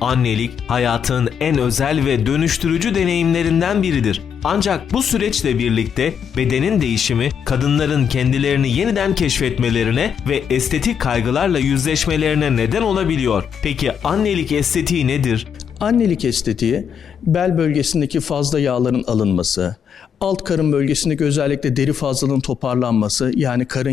Annelik hayatın en özel ve dönüştürücü deneyimlerinden biridir. Ancak bu süreçle birlikte bedenin değişimi kadınların kendilerini yeniden keşfetmelerine ve estetik kaygılarla yüzleşmelerine neden olabiliyor. Peki annelik estetiği nedir? Annelik estetiği, bel bölgesindeki fazla yağların alınması, alt karın bölgesindeki özellikle deri fazlalığın toparlanması yani karın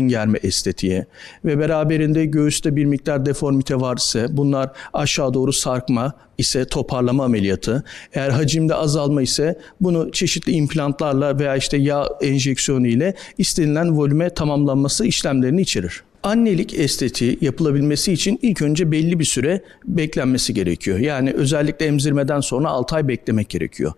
germe estetiği ve beraberinde göğüste bir miktar deformite var ise bunlar aşağı doğru sarkma ise toparlama ameliyatı. Eğer hacimde azalma ise bunu çeşitli implantlarla veya işte yağ enjeksiyonu ile istenilen volüme tamamlanması işlemlerini içerir. Annelik estetiği yapılabilmesi için ilk önce belli bir süre beklenmesi gerekiyor. Yani özellikle emzirmeden sonra 6 ay beklemek gerekiyor.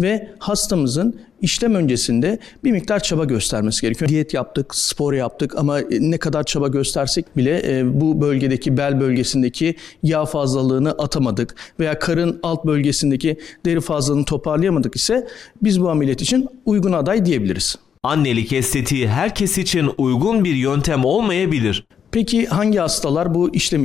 Ve hastamızın işlem öncesinde bir miktar çaba göstermesi gerekiyor. Diyet yaptık, spor yaptık ama ne kadar çaba göstersek bile e, bu bölgedeki bel bölgesindeki yağ fazlalığını atamadık veya karın alt bölgesindeki deri fazlalığını toparlayamadık ise biz bu ameliyat için uygun aday diyebiliriz. Annelik estetiği herkes için uygun bir yöntem olmayabilir. Peki hangi hastalar bu işlem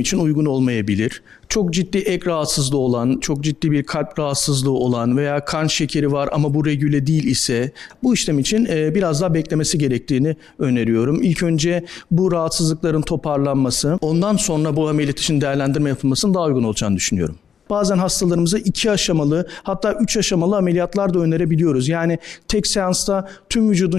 için uygun olmayabilir? Çok ciddi ek rahatsızlığı olan, çok ciddi bir kalp rahatsızlığı olan veya kan şekeri var ama bu regüle değil ise bu işlem için e, biraz daha beklemesi gerektiğini öneriyorum. İlk önce bu rahatsızlıkların toparlanması, ondan sonra bu ameliyat için değerlendirme yapılmasının daha uygun olacağını düşünüyorum. Bazen hastalarımıza iki aşamalı hatta üç aşamalı ameliyatlar da önerebiliyoruz. Yani tek seansta tüm vücudun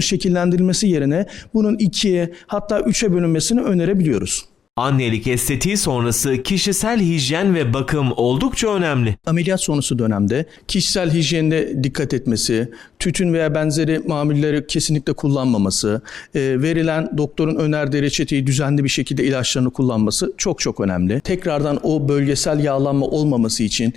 şekillendirilmesi yerine bunun ikiye hatta üçe bölünmesini önerebiliyoruz. Annelik estetiği sonrası kişisel hijyen ve bakım oldukça önemli. Ameliyat sonrası dönemde kişisel hijyenine dikkat etmesi, tütün veya benzeri mamulleri kesinlikle kullanmaması, e, verilen doktorun önerdiği reçeteyi düzenli bir şekilde ilaçlarını kullanması çok çok önemli. Tekrardan o bölgesel yağlanma olmaması için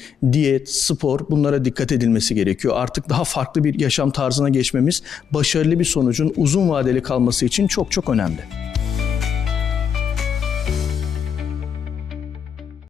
diyet, spor bunlara dikkat edilmesi gerekiyor. Artık daha farklı bir yaşam tarzına geçmemiz başarılı bir sonucun uzun vadeli kalması için çok çok önemli.